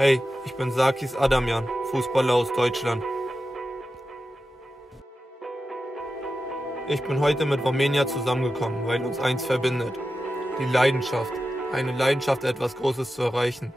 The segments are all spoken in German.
Hey, ich bin Sakis Adamjan, Fußballer aus Deutschland. Ich bin heute mit Romania zusammengekommen, weil uns eins verbindet. Die Leidenschaft. Eine Leidenschaft, etwas Großes zu erreichen.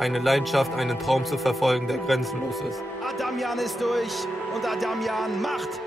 Eine Leidenschaft, einen Traum zu verfolgen, der grenzenlos ist. Adamjan ist durch und Adamjan macht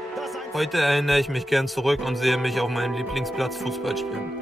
Heute erinnere ich mich gern zurück und sehe mich auf meinem Lieblingsplatz Fußball spielen.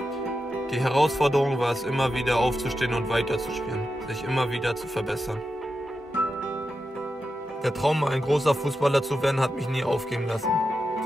Die Herausforderung war es immer wieder aufzustehen und weiterzuspielen, sich immer wieder zu verbessern. Der Traum, ein großer Fußballer zu werden, hat mich nie aufgeben lassen.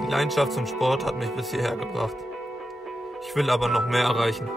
Die Leidenschaft zum Sport hat mich bis hierher gebracht. Ich will aber noch mehr erreichen.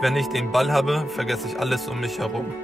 Wenn ich den Ball habe, vergesse ich alles um mich herum.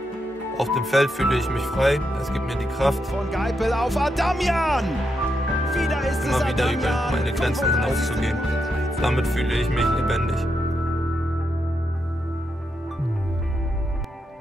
Auf dem Feld fühle ich mich frei, es gibt mir die Kraft, von Geipel auf Adamjan. Immer wieder über meine Grenzen 35. hinauszugehen. Damit fühle ich mich lebendig.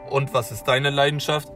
Und was ist deine Leidenschaft?